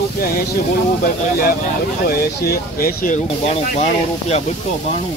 રૂપિયા એસી બોલવું ભાઈ પહેલા બસો એસી એસી રૂપિયા બાણું બાણું રૂપિયા બસો બાણું.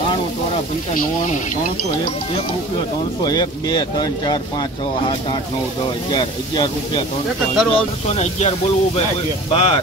બાણું ચોરા પંચા નવ્વાણું ત્રણસો એક એક રૂપિયો ત્રણસો એક બે ત્રણ ચાર પાંચ છ સાત આઠ નવ દસ અગિયાર અગિયાર રૂપિયા ત્રણસો ને અગિયાર બોલવું ભાઈ બાર.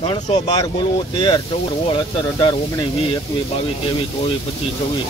ત્રણસો બાર બોલવું તેર ચૌદ ઓળ સત્તર અઢાર ઓગણીસ વીસ એકવીસ બાવીસ ત્રેવીસ ચોવીસ પચીસ છવ્વીસ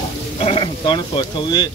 ત્રણસો છવ્વીસ.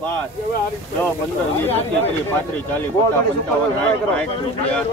પાંચ દસ પંદર વીસ પચીસ ત્રીસ પાંત્રીસ ચાલીસ પચાસ પંચાવન સાઠ સાઠ રૂપિયા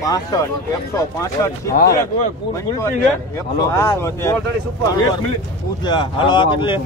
પાસઠ એકસો પાસઠ પૂજા હાલો આ કેટલી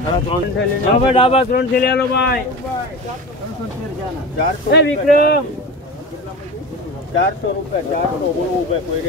ડાબા ડાબા ત્રણ છે ચારસો વિક્રમ. ચારસો રૂપિયા ચારસો બોલવું ભાઈ કોઈ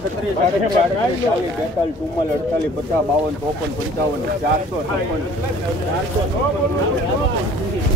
છત્રીસ, આડત્રીસ, ચાલીસ, બેતાલીસ, ચુમ્માલીસ, અડતાલીસ, પચાસ, બાવન, ચોપન, પંચાવન, ચારસો, છપ્પન, ચારસો, છપ્પન.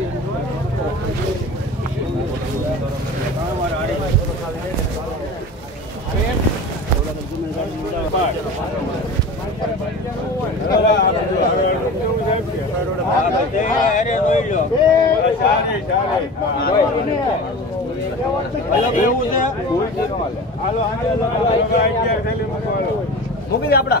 મૂકી દે આપડા.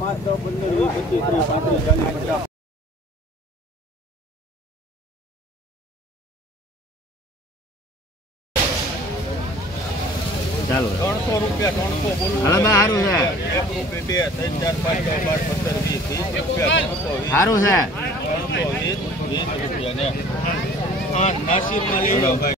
પાંચ દસ પંદર વીસ પચીસ ત્રીસ પાંત્રીસ ચાલીસ ચાલો. ત્રણસો રૂપિયા ત્રણસો બોલું હાલો બા, હારું છે. એક રૂપિયા બે ત્રણ ચાર પાંચ છ બાર પંદર વીસ વીસ રૂપિયા ત્રણસો વીસ. સારું છે. ત્રણસો વીસ વીસ રૂપિયા ને. હા નાસિકમાં લઈ લો ભાઈ.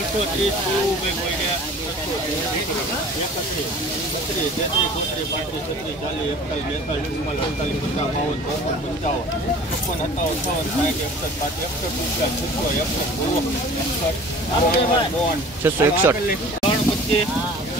બસો ત્રીસ બોલવું ભાઈ કોઈને બસો એકત્રીસ બત્રીસ તેત્રીસ ચોત્રીસ પાંત્રીસ છત્રીસ ચાલીસ એકતાલીસ બેતાલીસ ચુમ્માલીસ અડતાલીસ પચાસ બાવન ચોપન પંચાવન છપ્પન સત્તાવન અઠાવન સાઠ એકસઠ સાત એકસઠ રૂપિયા છસો એકસઠ બોલો એકસઠ. બોન છસો એકસઠ. ત્રણ પચીસ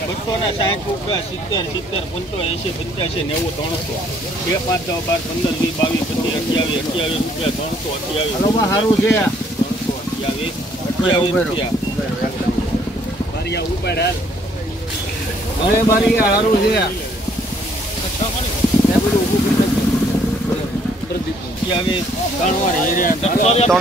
બસો ને સાઠ રૂપિયા સિત્તેર સિત્તેર પંચો એંશી પંચ્યાસી નેવું ત્રણસો. બે પાંચ દસ બાર પંદર વીસ બાવીસ પચીસ અઠ્યાવીસ અઠ્યાવીસ રૂપિયા ત્રણસો અઠ્યાવીસ ત્રણસો અઠ્યાવીસ અઠ્યાવીસ રૂપિયા. મારી ઉપર હાલ અરે સારું છે.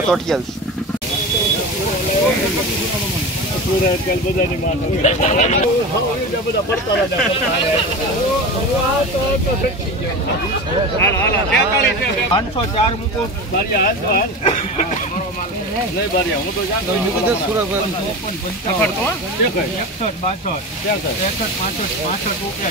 અઠ્યાવીસ. ત્રણ વાર હેર્યા બધા અઠ્યાવીસ પાંચસો ચાર મૂકો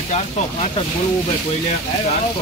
ચારસો પાંસઠ બોલવું ભાઈ કોઈને ચારસો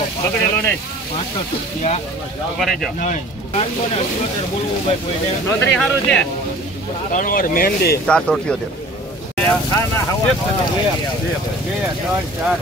રૂપિયા નહીં ચારસો ને બોલવું ભાઈ કોઈને ત્રણ વાર મહેંદી ચારસો અઠ્યોતેર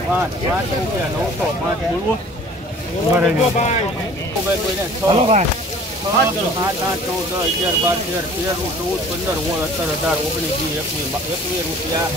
પાંચ પાંચ રૂપિયા નવસો પાંચ બોલવું. ભાઈ. સાત આઠ નવ દસ અગિયાર બાર તેર તેર ચૌદ પંદર સોળ સત્તર અઢાર ઓગણીસ વીસ એકવીસ બા- એકવીસ રૂપિયા.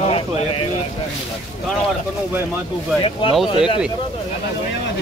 નવસો એકવીસ. ત્રણ વાર કનુભાઈ માધુભાઈ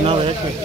નવસો એકવીસ.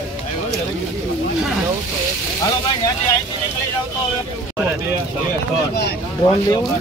હાલો ભાઈ ત્યાંથી અહીંથી નીકળી જાવ તો હવે.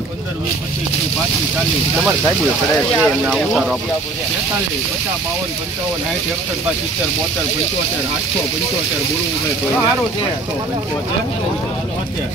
પંદર વીસ પચીસ ત્રીસ પાંત્રીસ ચાલીસ તમારે સાહેબ ચડે છે એમના ઉતારો બેતાલીસ પચાસ બાવન પંચાવન સાઠ એકસઠ બાર સિત્તેર બોતેર પંચોતેર આઠસો પંચોતેર બોલવું ભાઈ કોઈ સારું છે. છોતેર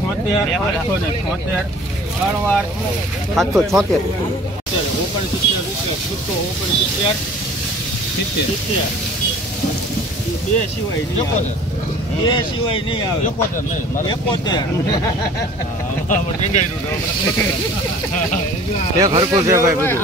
છોતેર આઠસો ને છોતેર ત્રણ વાર સાતસો છોતેર. ઓગણસિત્તેર રૂપિયા છસો ઓગણસિત્તેર સિત્તેર. બે સિવાય નહીં આવે. બે સિવાય નહીં આવે એકોતેર. એક હરકું છે ભાઈ બધું.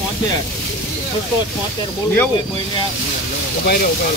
છોતેર છસો છોતેર બોલવું કોઈને ઊભા રહ્યો ઊભા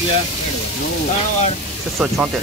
રહ્યો છસો છોતેર.